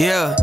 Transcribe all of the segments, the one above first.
Yeah.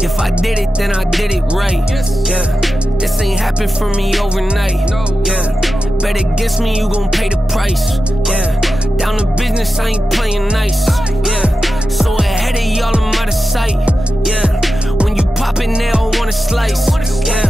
If I did it, then I did it right. Yeah. This ain't happened for me overnight. No. Yeah. Bet against me, you gon' pay the price. Yeah. Down to business, I ain't playing nice. Yeah. So ahead of y'all, I'm out of sight. Yeah. When you pop it, they all wanna slice. Yeah.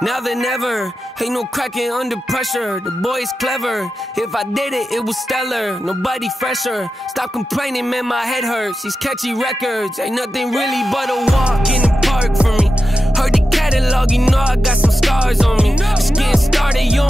Now than ever. Ain't no cracking under pressure. The boy's clever. If I did it, it was stellar. Nobody fresher. Stop complaining, man, my head hurts. These catchy records ain't nothing really but a walk in the park for me. Heard the catalog, you know I got some scars on me. Just getting started, you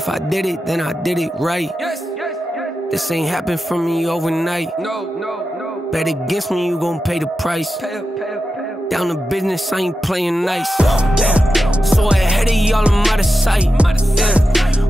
if I did it, then I did it right. Yes, yes, yes. This ain't happened for me overnight. No, no, no. Bet against me, you gon' pay the price. Pay up, pay up, pay up. Down to business, I ain't playing nice. Yeah. So ahead of y'all, I'm out of sight. Yeah.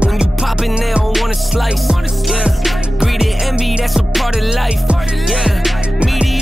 When you poppin', they don't wanna slice. Yeah. Greed and envy, that's a part of life. Yeah.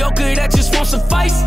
Mediocre, that just won't suffice.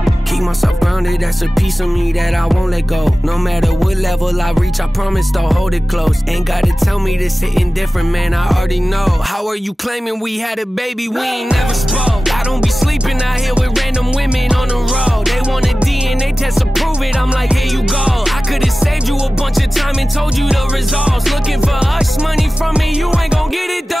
Keep myself grounded, that's a piece of me that I won't let go. No matter what level I reach, I promise to hold it close. Ain't gotta tell me this hitting different, man, I already know. How are you claiming we had a baby? We ain't never spoke. I don't be sleeping out here with random women on the road. They want a DNA test to prove it, I'm like, here you go. I could've saved you a bunch of time and told you the results. Looking for hush money from me, you ain't gon' get it though.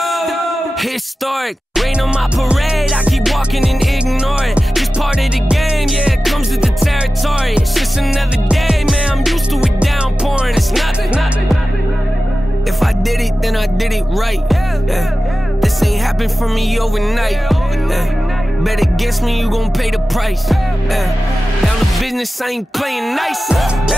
I did it right. Yeah. This ain't happened for me overnight. Yeah. Bet against me, you gon' pay the price. Yeah. Down business, I ain't playing nice.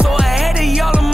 So ahead of y'all, I'm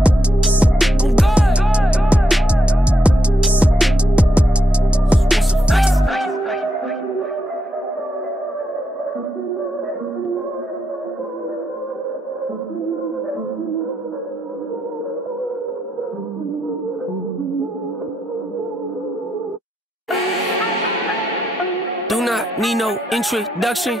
need no introduction.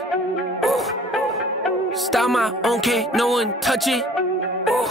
Ooh. Style my own, can't no one touch it. Ooh.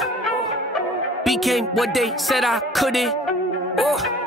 Became what they said I couldn't. Ooh.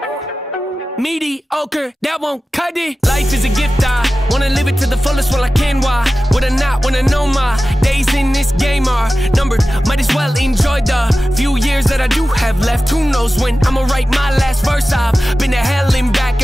Mediocre, that won't cut it. Life is a gift, I wanna live it to the fullest while I can. Why would I not wanna know my days in this game are numbered? Might as well enjoy the few years that I do have left. Who knows when I'ma write my last verse? I've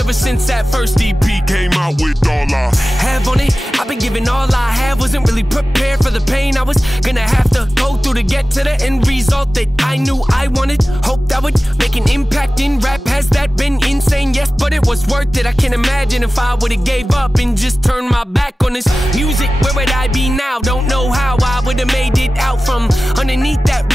ever since that first EP Came out with all I have on it. I've been giving all I have. Wasn't really prepared for the pain I was gonna have to go through to get to the end result that I knew I wanted. Hoped I would make an impact in rap. Has that been insane? Yes, but it was worth it. I can't imagine if I would've gave up and just turned my back on this music. Where would I be now? Don't know how I would've made it out from underneath that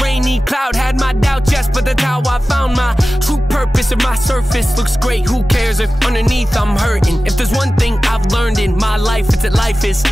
rainy cloud. Had my doubts, yes, but that's how I found my If my surface looks great, who cares if underneath I'm hurting? If there's one thing I've learned in my life, it's that life is